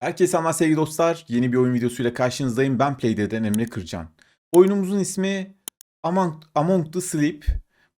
Herkese selamlar sevgili dostlar. Yeni bir oyun videosuyla karşınızdayım. Ben Playdead'den Emre Kırcan. Oyunumuzun ismi Among, Among the Sleep.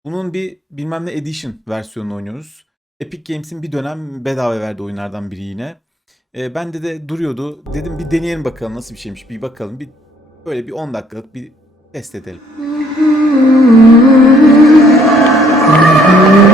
Bunun bir bilmem ne edition versiyonunu oynuyoruz. Epic Games'in bir dönem bedava verdiği oyunlardan biri yine. Ee, bende de duruyordu. Dedim bir deneyelim bakalım nasıl bir şeymiş. Bir bakalım. Bir böyle bir 10 dakikalık bir test edelim.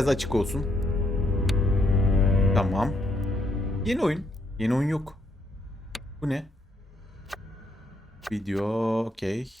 Biraz açık olsun. Tamam. Yeni oyun. Yeni oyun yok. Bu ne? Video. Okey.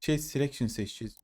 Şey selection seçeceğiz.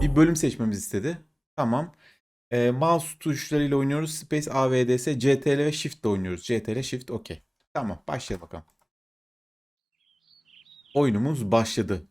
Bir bölüm seçmemizi istedi. Tamam. Ee, mouse tuşlarıyla oynuyoruz. Space, AVDS, CTRL ve Shift ile oynuyoruz. CTRL, Shift, okey. Tamam. Başlayalım bakalım. Oyunumuz başladı.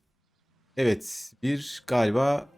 Evet, bir galiba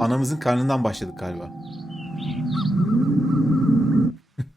anamızın karnından başladık galiba.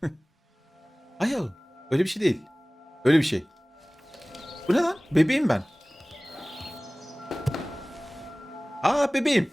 Ay ya, öyle bir şey değil. Öyle bir şey. Bu ne lan? Bebeğim ben. Aa bebeğim.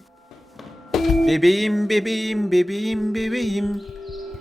Bebeğim, bebeğim, bebeğim, bebeğim.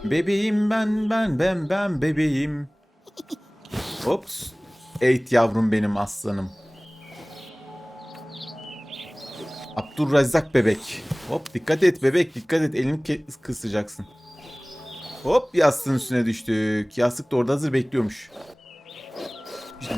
Bebeğim ben, ben, ben, ben bebeğim. Ops. Eğit yavrum benim aslanım. Abdurrazzak bebek. Hop dikkat et bebek dikkat et elini kısacaksın. Hop yastığın üstüne düştük. Yastık da orada hazır bekliyormuş.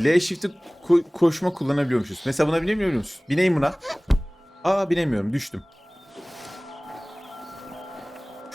L shift'i ko- koşma kullanabiliyormuşuz. Mesela buna binemiyor muyuz? Bineyim buna. Aa binemiyorum düştüm.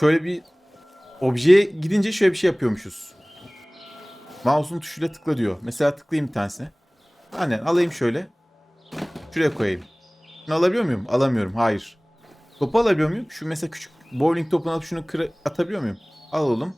Şöyle bir objeye gidince şöyle bir şey yapıyormuşuz. Mouse'un tuşuyla tıkla diyor. Mesela tıklayayım bir tanesine. Aynen alayım şöyle. Şuraya koyayım. Şunu alabiliyor muyum? Alamıyorum. Hayır. Topu alabiliyor muyum? Şu mesela küçük bowling topunu alıp şunu kıra atabiliyor muyum? Al oğlum.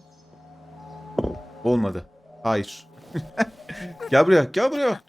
Olmadı. Hayır. gel buraya. Gel buraya.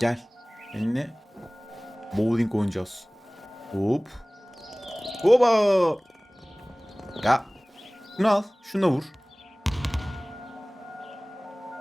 Gel. Seninle bowling oynayacağız. Hop. Hoba. Ya. Şunu al. Şunu da vur.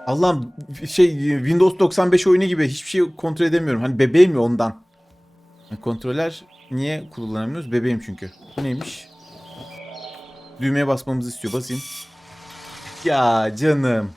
Allah'ım şey Windows 95 oyunu gibi hiçbir şey kontrol edemiyorum. Hani bebeğim ya ondan. Kontroller niye kullanamıyoruz? Bebeğim çünkü. Neymiş? Düğmeye basmamızı istiyor. Basayım. Ya canım.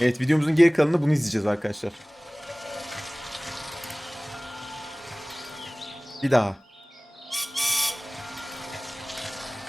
Evet videomuzun geri kalanında bunu izleyeceğiz arkadaşlar. Bir daha.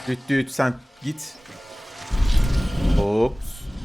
Düt düt sen git. Hop.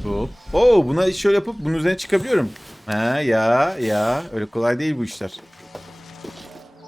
Hop. Oo buna şöyle yapıp bunun üzerine çıkabiliyorum. Ha ya ya öyle kolay değil bu işler.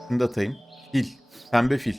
Bunu da atayım. Fil. Pembe fil.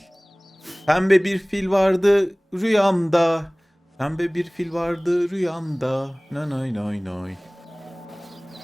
Pembe bir fil vardı rüyamda. Pembe bir fil vardı rüyamda. Nay nay nay nay.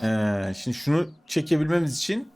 Ee, şimdi şunu çekebilmemiz için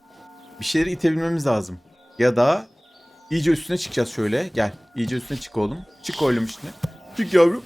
bir şeyleri itebilmemiz lazım. Ya da iyice üstüne çıkacağız şöyle. Gel. iyice üstüne çık oğlum. Çık oğlum üstüne. Çık yavrum.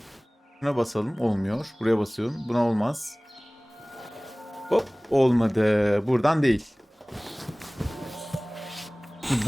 Buna basalım. Olmuyor. Buraya basıyorum. Buna olmaz. Hop. Olmadı. Buradan değil.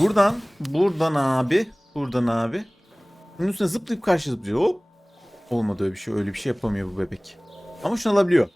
Buradan. Buradan abi. Buradan abi. Bunun üstüne zıplayıp karşı zıplıyor. Hop. Olmadı öyle bir şey. Öyle bir şey yapamıyor bu bebek. Ama şunu alabiliyor.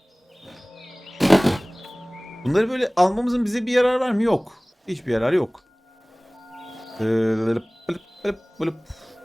Bunları böyle almamızın bize bir yararı var mı? Yok. Hiçbir yararı yok.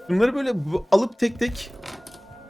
Bunları böyle alıp tek tek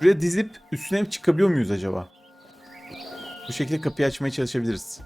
buraya dizip üstüne çıkabiliyor muyuz acaba? Bu şekilde kapıyı açmaya çalışabiliriz.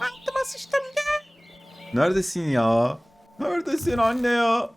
Altıma sıçtım ya. Neredesin ya? Neredesin anne ya?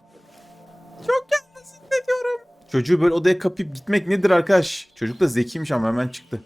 Çok yalnız hissediyorum. Çocuğu böyle odaya kapayıp gitmek nedir arkadaş? Çocuk da zekiymiş ama hemen çıktı.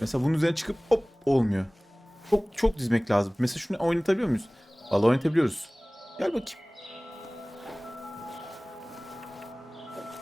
Mesela bunun üzerine çıkıp hop olmuyor. Çok çok dizmek lazım. Mesela şunu oynatabiliyor muyuz? Vallahi oynatabiliyoruz. Gel bakayım.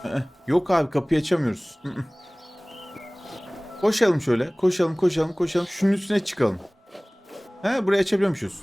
Yok abi kapıyı açamıyoruz. Koşalım şöyle. Koşalım koşalım koşalım. Şunun üstüne çıkalım. He burayı açabiliyormuşuz.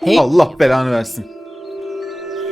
Hey, Allah belanı versin.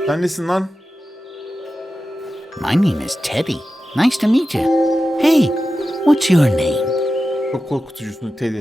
Sen nesin lan? my name is Teddy. Nice to meet you. Hey, what's your name? Çok korkutucusun Teddy.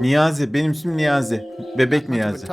Niyazi. Benim ismim Niyazi. Bebek Niyazi.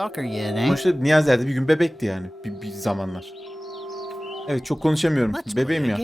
Sonuçta Niyazi de bir gün bebekti yani. Bir, bir zamanlar. Evet çok konuşamıyorum. Bebeğim ya.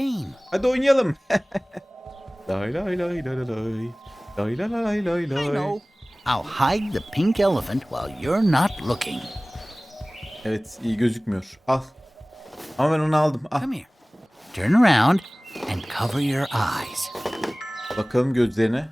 Hadi oynayalım. lay lay lay lay lay lay. Lay lay lay lay. I'll hide the pink elephant while you're not looking. Evet iyi gözükmüyor. Al. Ama ben onu aldım. Al. Come here. Turn around and cover your eyes. Bakalım gözlerine.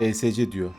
ESC diyor.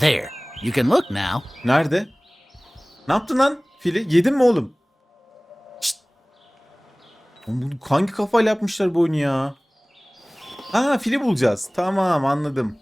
There. You can look now. Nerede? Ne yaptın lan? Fili yedin mi oğlum? Şşt. Oğlum hangi kafayla yapmışlar bu oyunu ya? Ha fili bulacağız. Tamam anladım.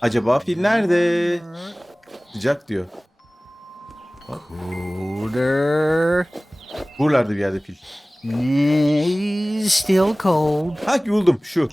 Acaba fil nerede? Sıcak diyor. Colder. Buralarda bir yerde fil. Still cold. Ha buldum şu.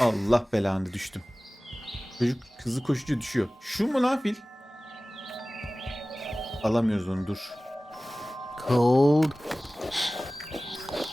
Allah belanı düştüm. Çocuk hızlı koşucu düşüyor. Şu mu lan fil? Alamıyoruz onu dur. Cold.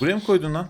Buraya mı koydun lan?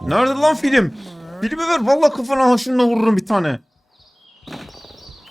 Nerede lan film? Filmi ver vallahi kafana haşınla vururum bir tane.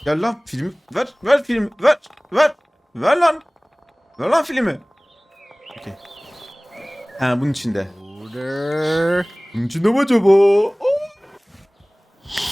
Gel lan filmi ver ver filmi ver ver ver lan. Ver lan filmi. Okey. Ha bunun içinde. Bunun içinde mi acaba?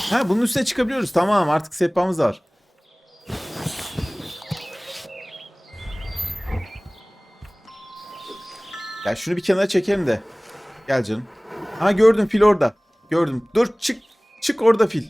Ha bunun üstüne çıkabiliyoruz. Tamam artık sehpamız var. Ya şunu bir kenara çekelim de. Gel canım. Ha gördüm fil orada. Gördüm. Dur çık. Çık orada fil.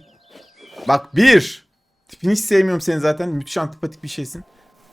Bak bir. Tipini hiç sevmiyorum seni zaten. Müthiş antipatik bir şeysin.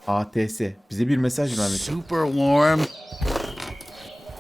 ATS. Bize bir mesaj vermedi. Super warm.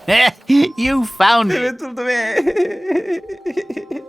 you found it. Evet be.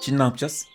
Şimdi ne yapacağız?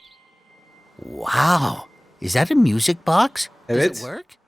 Wow. Is that a music box? Does Evet. it work?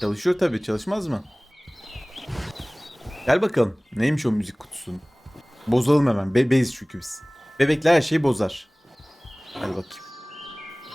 Çalışıyor tabii. Çalışmaz mı? Gel bakalım. Neymiş o müzik kutusu? Bozalım hemen. Bebeğiz çünkü biz. Bebekler her şeyi bozar. Hadi bakayım.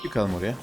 Çıkalım oraya.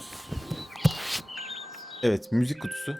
Evet. Müzik kutusu.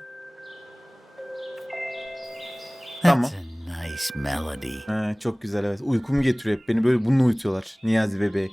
Tamam. Nice melody. He, çok güzel evet. Uykumu getiriyor hep. Beni böyle bununla uyutuyorlar. Niyazi bebeği.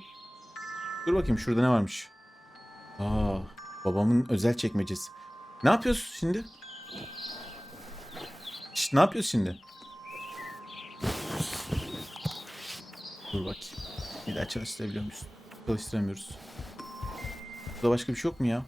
Dur bakayım şurada ne varmış. Aa, babamın özel çekmecesi. Ne yapıyorsun şimdi? Şşt, ne yapıyorsun şimdi? Dur bakayım. Bir daha çalıştırabiliyor muyuz? Çalıştıramıyoruz. Burada başka bir şey yok mu ya?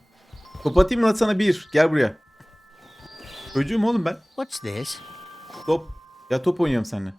Top atayım mı lan sana bir? Gel buraya. Çocuğum oğlum ben. What's this? Top. Ya top oynuyorum seninle.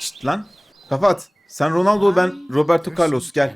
Şşt lan. Kafa at. Sen Ronaldo ben Roberto Carlos gel.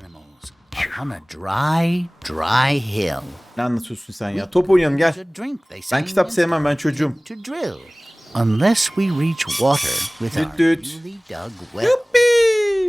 On a dry, dry hill. Ne anlatıyorsun sen ya? Top oynayalım gel. Ben kitap sevmem ben çocuğum. Unless we reach water with our newly dug well.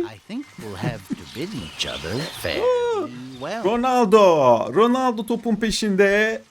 I think we'll have to bid each other fairly well. Ronaldo. Ronaldo topun peşinde.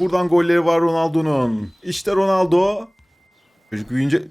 Buradan golleri var Ronaldo'nun. İşte Ronaldo. Çocuk büyüyünce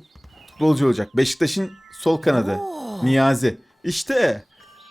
futbolcu olacak. Beşiktaş'ın sol kanadı. Niyazi. İşte.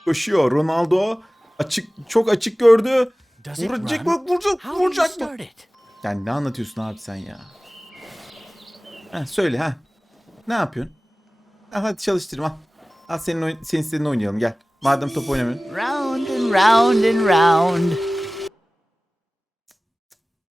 Koşuyor Ronaldo. Açık çok açık gördü. Vuracak mı? Vuracak, vuracak mı? Yani ne anlatıyorsun abi sen ya? Ha, söyle ha. Ne yapıyorsun? Ha, hadi çalıştırma. Al. Al senin, oyn- senin istediğini oynayalım gel. Madem top oynamıyorsun. Round and round and round.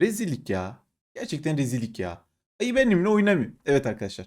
Rezillik ya. Gerçekten rezillik ya. Ayı benimle oynamıyor. Evet arkadaşlar.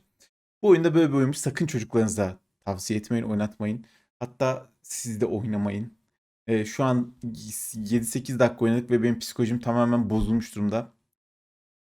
Bu oyunda böyle bir oyunmuş. Sakın çocuklarınıza tavsiye etmeyin, oynatmayın. Hatta siz de oynamayın. Ee, şu an 7-8 dakika oynadık ve benim psikolojim tamamen bozulmuş durumda.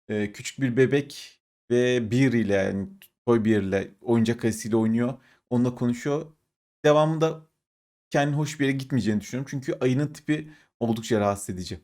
Ee, küçük bir bebek ve bir ile yani toy bir ile oyuncak ayısıyla oynuyor. Onunla konuşuyor. Devamında kendi hoş bir yere gitmeyeceğini düşünüyorum. Çünkü ayının tipi oldukça rahatsız edici.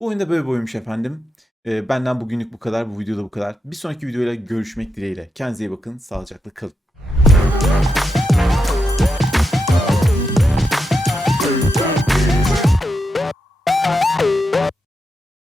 Bu oyunda böyle bir oyunmuş efendim. Ee, benden bugünlük bu kadar. Bu videoda bu kadar. Bir sonraki videoyla görüşmek dileğiyle. Kendinize iyi bakın. Sağlıcakla kalın.